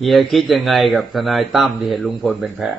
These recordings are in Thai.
เฮียคิดยังไงกับทนายตั้มที่เห็นลุงพลเป็นแพะ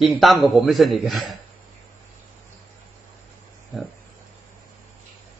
จริงตั้มกับผมไม่สนิทกัน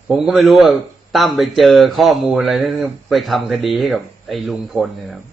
ผมก็ไม่รู้ว่าตั้มไปเจอข้อมูลอะไรนั่นไปทำคดีให้กับ ไอ้ลุงพลเนี่ยนะครับ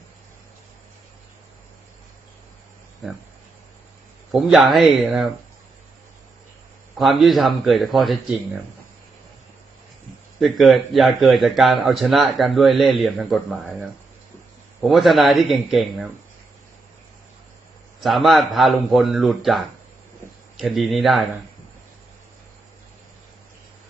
ผมอยากให้นะครับ ความยุติธรรมเกิดจากข้อเท็จจริงนะครับจะเกิดอย่าเกิดจากการเอาชนะกันด้วยเล่ห์เหลี่ยมทางกฎหมายนะครับ ผมว่าทนายที่เก่งๆนะสามารถพาลุงพลหลุดจากคดีนี้ได้นะ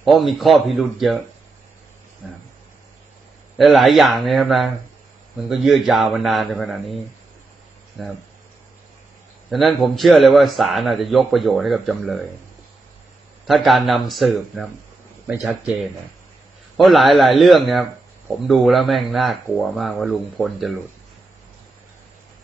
เพราะมีข้อพิรุธเยอะและหลายอย่างนะครับนะ มันก็ยืดยาวมานานในขนาดนี้นะครับฉะนั้นผมเชื่อเลยว่าศาลอาจจะยกประโยชน์ให้กับจำเลย ถ้าการนำสืบนะไม่ชัดเจนนะ เพราะหลายหลายเรื่องนะครับ ผมดูแล้วแม่งน่ากลัวมากว่าลุงพลจะหลุด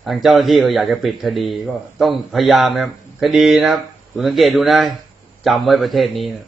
ทางเจ้าหน้าที่ก็อยากจะปิดคดีก็ต้องพยายามนะครับคดีนะครับคุณสังเกตดูนะจำไว้ประเทศนี้นะ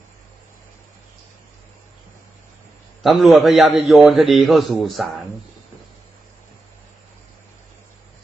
ตำรวจพยายามจะโยนคดีเข้าสู่ศาล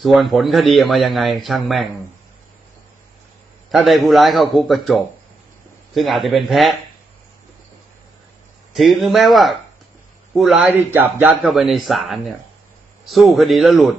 ส่วนผลคดีออกมายังไงช่างแม่ง ถ้าได้ผู้ร้ายเข้าคุกก็จบ ซึ่งอาจจะเป็นแพ้ ถือหรือแม้ว่า ผู้ร้ายที่จับยัดเข้าไปในศาลเนี่ย สู้คดีแล้วหลุด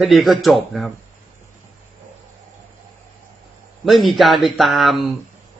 คดีก็จบนะครับ ไม่มีการไปตาม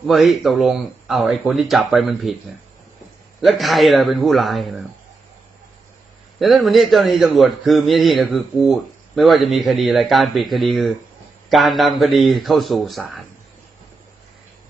ว่าเฮ้ยตกลง เอาไอ้คนที่จับไปมันผิดเนี่ยแล้วใครล่ะเป็นผู้ร้ายนะครับดังนั้นวันนี้เจ้าหน้าที่ตำรวจคือมีหน้าที่ก็คือกูไม่ว่าจะมีคดีอะไรการปิดคดีคือ การนำคดีเข้าสู่ศาล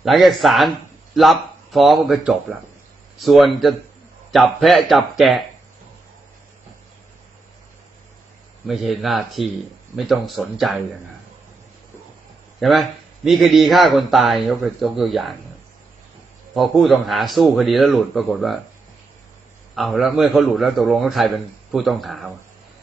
หลังจากศาลรับฟ้องก็จบแล้วส่วนจะ จับแพะจับแกะ ไม่ใช่หน้าที่ไม่ต้องสนใจเลยนะใช่ไหมมีคดีฆ่าคนตายยกยกตัวอย่าง พอผู้ต้องหาสู้คดีแล้วหลุดปรากฏว่า เอาแล้วเมื่อเขาหลุดแล้วตกลงว่าใครเป็นผู้ต้องหา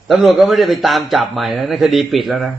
ตำรวจก็ไม่ได้ไปตามจับใหม่นะนั่นคดีปิดแล้วนะ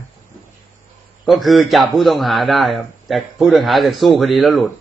ก็คือจับผู้ต้องหาได้ครับ แต่ผู้ต้องหาจะสู้คดีแล้วหลุด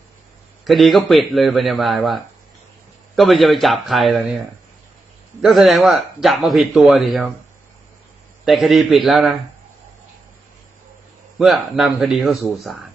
คดีก็ปิดเลยไปในหมายว่า ก็ไม่จะไปจับใครแล้วเนี่ย ก็แสดงว่าจับมาผิดตัวดิครับ แต่คดีปิดแล้วนะ เมื่อนำคดีเข้าสู่ศาล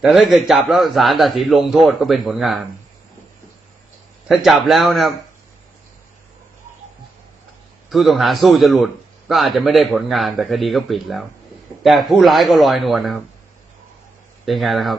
แต่ถ้าเกิดจับแล้วศาลตัดสินลงโทษก็เป็นผลงาน ถ้าจับแล้วนะครับผู้ต้องหาสู้จะหลุด ก็อาจจะไม่ได้ผลงาน แต่คดีก็ปิดแล้ว แต่ผู้ร้ายก็ลอยนวลนะครับเป็นไงนะครับ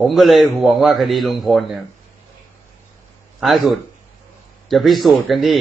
ผมก็เลยห่วงว่าคดีลุงพลเนี่ย ท้ายสุดจะพิสูจน์กันที่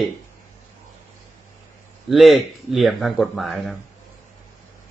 เลขเหลี่ยมทางกฎหมายนะ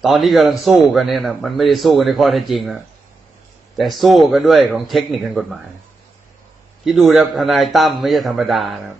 ตอนที่กำลังสู้กันเนี่ยนะมันไม่ได้สู้กันในข้อเท็จจริงนะแต่สู้กันด้วยของเทคนิคทางกฎหมาย ที่ดูนะทนายตั้มไม่ใช่ธรรมดานะครับ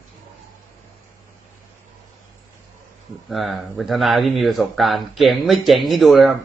อ่าเป็นทนายที่มีประสบการณ์ เก่งไม่เจ๋งที่ดูเลยครับ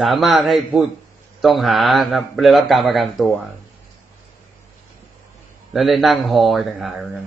สามารถให้ผู้ต้องหานะได้รับการประกันตัว แล้วได้นั่งฮอยต่างหากเหมือนกัน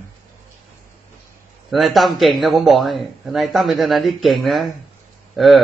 ทนายตั้มเก่งนะผมบอกให้ทนายตั้มเป็นทนายที่เก่งนะ เออ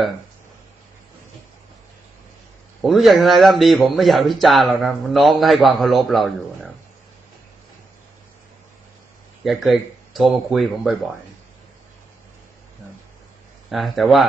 ผมรู้จักทนายตั้มดี ผมไม่อยากวิจารณ์หรอกนะน้องก็ให้ความเคารพเราอยู่นะแกเคยโทรมาคุยผมบ่อยๆนะนะแต่ว่า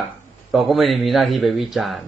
เราก็ไม่ได้มีหน้าที่ไปวิจารณ์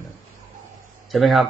ใช่ไหมครับ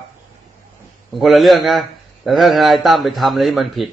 มันคนละเรื่องนะแต่ถ้าทนายตั้มไปทำอะไรที่มันผิด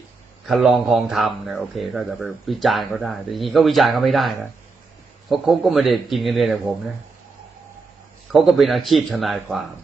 คันลองคองทำเนี่ยโอเค ก็จะไปวิจารณ์เขาได้ แต่จริงๆก็วิจารณ์เขาไม่ได้นะเพราะเขาก็ไม่ได้กินเงินเดือนอย่างผมนะเขาก็เป็นอาชีพทนายความ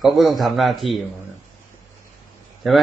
เขาก็ต้องทำหน้าที่ของเขาใช่ไหม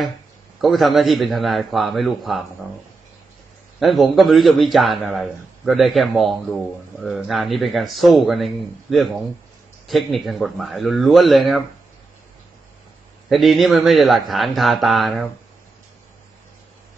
เขาก็ทำหน้าที่เป็นทนายความไม่ลูกความของเขานั้นผมก็ไม่รู้จะวิจารณ์อะไร ก็ได้แค่มองดู เอองานนี้เป็นการสู้กันในเรื่องของเทคนิคทางกฎหมายล้วนๆเลยนะครับคดีนี้มันไม่ได้หลักฐานคาตานะครับ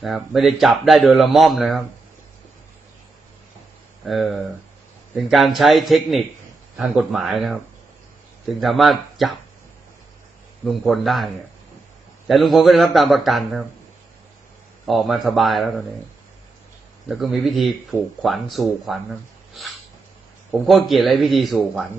นะครับ ไม่ได้จับได้โดยละม่อมนะครับ เออเป็นการใช้เทคนิคทางกฎหมายนะครับ จึงสามารถจับลุงพลได้เนี่ย แต่ลุงพลก็ได้รับการประกันนะครับ ออกมาสบายแล้วตอนนี้ แล้วก็มีวิธีผูกขวัญสู่ขวัญนะผมโคตรเกลียดอะไรวิธีสู่ขวัญ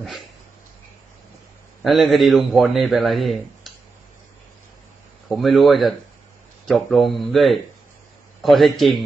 นั่นเรื่องคดีลุงพลนี่เป็นอะไรที่ ผมไม่รู้ว่าจะจบลงด้วย ข้อเท็จจริง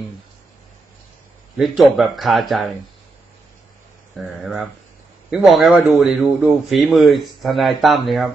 หรือจบแบบคาใจเห็นไหมครับถึงบอกไงว่าดูดิดูดูฝีมือทนายตั้มนี่ครับ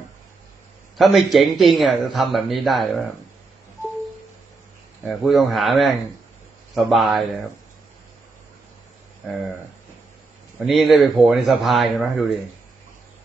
ถ้าไม่เจ๋งจริงอะจะทำแบบนี้ได้หรือเปล่าผู้ต้องหาแม่งสบายเลยครับ เออวันนี้ได้ไปโผล่ในสภากันไหมดูดิ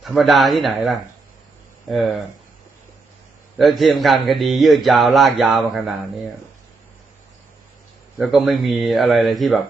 ธรรมดาที่ไหนล่ะ เออ แล้วที่สำคัญคดียืดยาวลากยาวมาขนาดนี้ แล้วก็ไม่มีอะไรเลยที่แบบ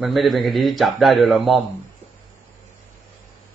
มันไม่ได้เป็นคดีที่จับได้โดยละม่อม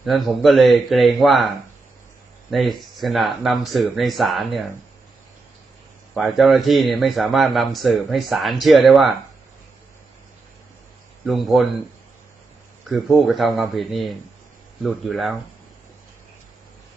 นั้นผมก็เลยเกรงว่าในขณะนำสืบในศาลเนี่ย ฝ่ายเจ้าหน้าที่เนี่ยไม่สามารถนำสืบให้ศาลเชื่อได้ว่า ลุงพลคือผู้กระทำความผิดนี่หลุดอยู่แล้ว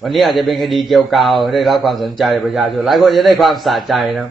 วันนี้อาจจะเป็นคดีเกี่ยวกาวได้รับความสนใจประชาชนหลายคนจะได้ความสะใจนะ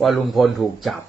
ว่าลุงพลถูกจับ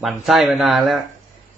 หมันไส้มานานแล้ว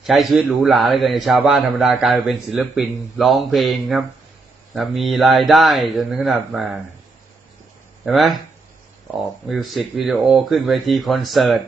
ใช้ชีวิตหรูหราเลยเกินชาวบ้านธรรมดากลายเป็นศิลปินร้องเพลงครับนะมีรายได้จนถึงขนาดมาเห็นไหมออกมิวสิกวิดีโอขึ้นเวทีคอนเสิร์ต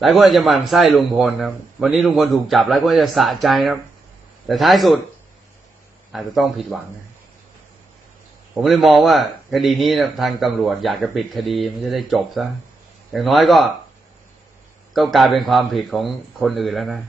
หลายคนอาจจะหมั่นไส้ลุงพลครับ วันนี้ลุงพลถูกจับหลายคนจะสะใจครับ แต่ท้ายสุด อาจจะต้องผิดหวังนะผมเลยมองว่าคดีนี้นะทางตำรวจอยากจะปิดคดีมันจะได้จบซะอย่างน้อยก็ ก็กลายเป็นความผิดของคนอื่นแล้วนะ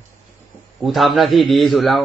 กูทำหน้าที่ดีสุดแล้ว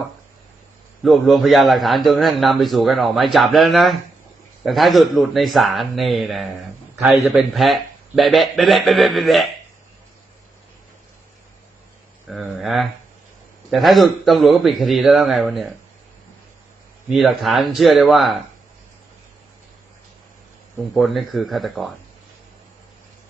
รวบรวมพยานหลักฐานจนกระทั่งนำไปสู่การออกหมายจับแล้วนะ แต่ท้ายสุดหลุดในศาลนี่นะใครจะเป็นแพะ แบะแบะแบะแบะแบะแบะเออนะแต่ท้ายสุดตำรวจก็ปิดคดีได้แล้วไงวันเนี้ยมีหลักฐานเชื่อได้ว่าลุงพลนี่คือฆาตกร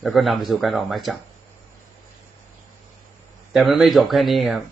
แล้วก็นำไปสู่การออกหมายจับ แต่มันไม่จบแค่นี้ครับ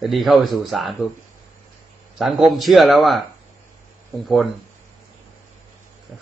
คดีเข้าไปสู่ศาลปุ๊บสังคมเชื่อแล้วว่าลุงพล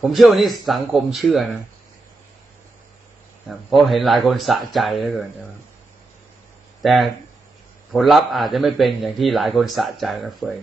ผมเชื่อวันนี้สังคมเชื่อนะเพราะเห็นหลายคนสะใจเหลือเกินนะครับแต่ผลลัพธ์อาจจะไม่เป็นอย่างที่หลายคนสะใจนะเฟย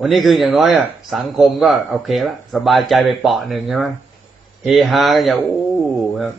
วันนี้คืออย่างน้อยอะ สังคมก็โอเคละสบายใจไปเปาะหนึ่งใช่ไหมเฮฮากันอย่างอู้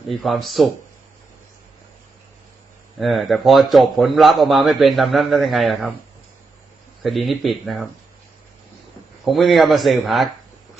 มีความสุข เออ แต่พอจบผลลัพธ์ออกมาไม่เป็นตามนั้นแล้ยังไงล่ะครับ คดีนี้ปิดนะครับ คงไม่มีการมาสืบหา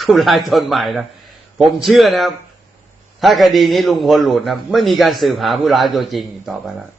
ผู้ร้ายตนใหม่นะผมเชื่อนะครับ ถ้าคดีนี้ลุงพลหลุดนะไม่มีการสืบหาผู้ร้ายตัวจริงต่อไปแล้ว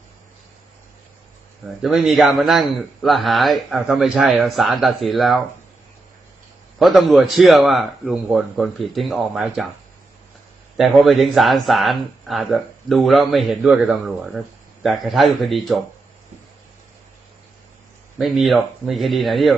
จะไม่มีการมานั่งละหายอ่าถ้าไม่ใช่แล้วศาลตัดสินแล้ว เพราะตำรวจเชื่อว่าลุงพลคนผิดถึงออกหมายจับ แต่พอไปถึงศาลศาลอาจจะดูแล้วไม่เห็นด้วยกับตำรวจ แต่ท้ายสุดคดีจบ ไม่มีหรอกมีคดีไหนที่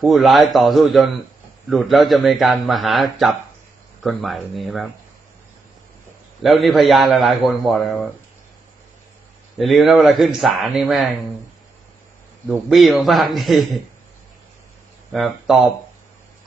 ผู้ร้ายต่อสู้จนหลุดแล้วจะมีการมาหาจับคนใหม่นี่ใช่ไหมครับแล้วนี่พยานหลายๆคนบอกแล้วว่าอย่าลืมนะเวลาขึ้นศาลนี่แม่งดุกบี้มากๆนี่นะครับตอบ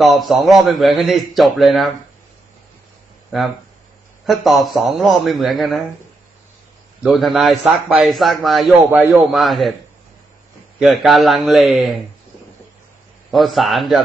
ตอบสองรอบไม่เหมือนกันนี่จบเลยนะครับ นะครับ ถ้าตอบสองรอบไม่เหมือนกันนะ โดนทนายซักไปซักมาโยกไปโยกมาเสร็จ เกิดการลังเล เพราะศาลจะ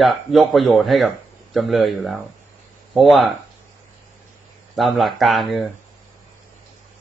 จะยกประโยชน์ให้กับจำเลยอยู่แล้ว เพราะว่าตามหลักการคือ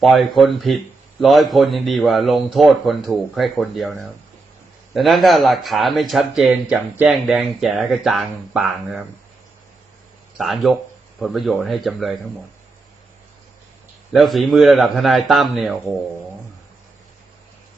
ปล่อยคนผิดร้อยคนยังดีกว่า ลงโทษคนถูกแค่คนเดียวนะครับดังนั้นถ้าหลักฐานไม่ชัดเจนแจ่มแจ้งแดงแจ๋กระจ่างป่างนะครับศาลยกผลประโยชน์ให้จำเลยทั้งหมด แล้วฝีมือระดับทนายตั้มเนี่ยโอ้โห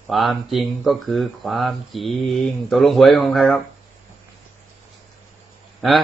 ความจริงก็คือความจริงตัวลงหวยเป็นของใครครับนะ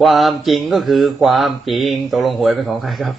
ความจริงก็คือความจริงตัวลงหวยเป็นของใครครับ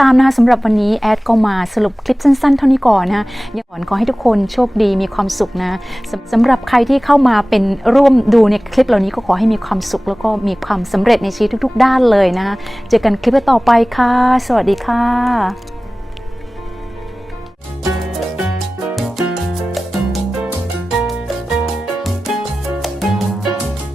ตามนะคะสำหรับวันนี้แอดก็มาสรุปคลิปสั้นๆ เท่านี้ก่อนนะยังก่อนขอให้ทุกคนโชคดีมีความสุขนะสำสำหรับใครที่เข้ามาเป็นร่วมดูในคลิปเหล่านี้ก็ขอให้มีความสุข แล้วก็มีความสำเร็จในชีวิตทุก ๆ ด้านเลยนะเจอกันคลิปต่อไปค่ะ สวัสดีค่ะ